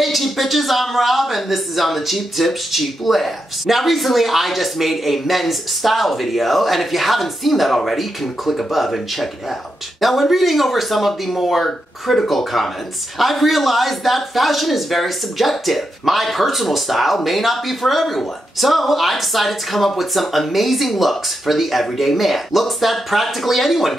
Hey cheap bitches, I'm Rob and this is on the Cheap Tips Cheap Laughs. Now recently I just made a men's style video and if you haven't seen that already you can click above and check it out. Now when reading over some of the more critical comments, I've realized that fashion is very subjective. My personal style may not be for everyone. So I decided to come up with some amazing looks for the everyday man. Looks that practically anyone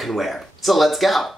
can wear. So let's go.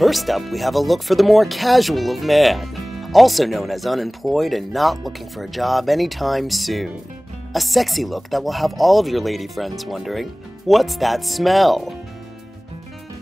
First up, we have a look for the more casual of man, also known as unemployed and not looking for a job anytime soon. A sexy look that will have all of your lady friends wondering, what's that smell?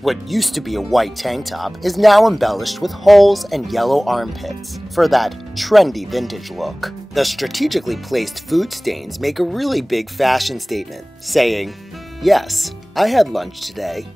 What used to be a white tank top is now embellished with holes and yellow armpits for that trendy vintage look. The strategically placed food stains make a really big fashion statement, saying, Yes, I had lunch today,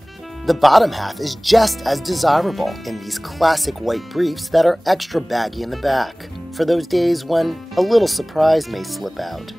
the bottom half is just as desirable in these classic white briefs that are extra baggy in the back, for those days when a little surprise may slip out.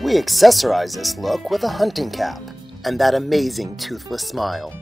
We accessorize this look with a hunting cap and that amazing toothless smile.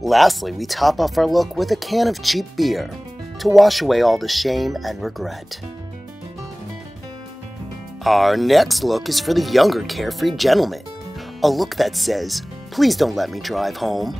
Lastly, we top off our look with a can of cheap beer to wash away all the shame and regret. Our next look is for the younger carefree gentleman a look that says, Please don't let me drive home.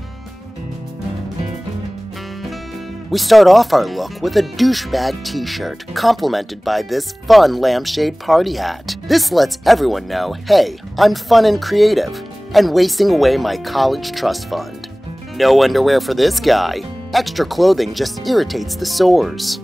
We start off our look with a douchebag t-shirt, complemented by this fun lampshade party hat. This lets everyone know, hey, I'm fun and creative, and wasting away my college trust fund. No underwear for this guy. Extra clothing just irritates the sores.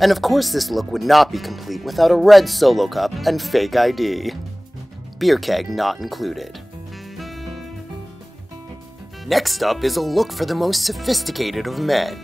And of course this look would not be complete without a red solo cup and fake ID. Beer keg not included. Next up is a look for the most sophisticated of men.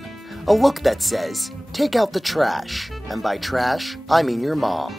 A look that says, take out the trash, and by trash, I mean your mom.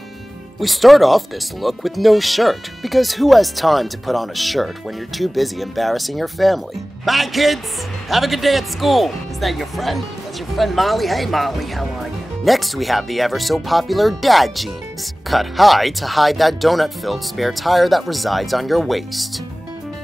We start off this look with no shirt, because who has time to put on a shirt when you're too busy embarrassing your family? Bye kids! Have a good day at school! Is that your friend? That's your friend Molly? Hey Molly, how are you? Next we have the ever so popular dad jeans, cut high to hide that donut-filled spare tire that resides on your waist.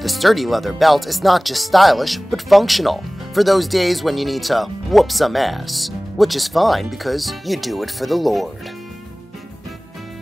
The sturdy leather belt is not just stylish, but functional, for those days when you need to whoop some ass, which is fine because you do it for the Lord.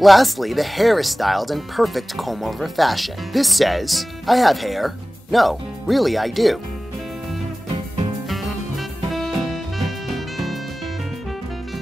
Lastly, the hair is styled in perfect comb-over fashion. This says, I have hair. No, really I do.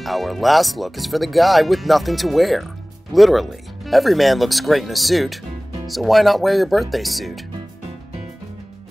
Our last look is for the guy with nothing to wear. Literally. Every man looks great in a suit, so why not wear your birthday suit?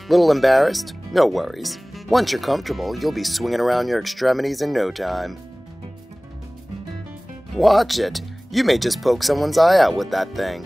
Little embarrassed? No worries. Once you're comfortable, you'll be swinging around your extremities in no time. Watch it. You may just poke someone's eye out with that thing.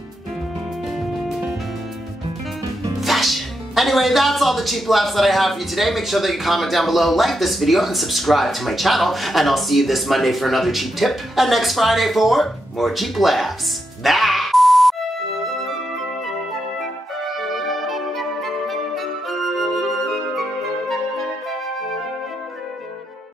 Fashion. Anyway, that's all the cheap laughs that I have for you today. Make sure that you comment down below, like this video, and subscribe to my channel. And I'll see you this Monday for another cheap tip, and next Friday for more cheap laughs. Bye!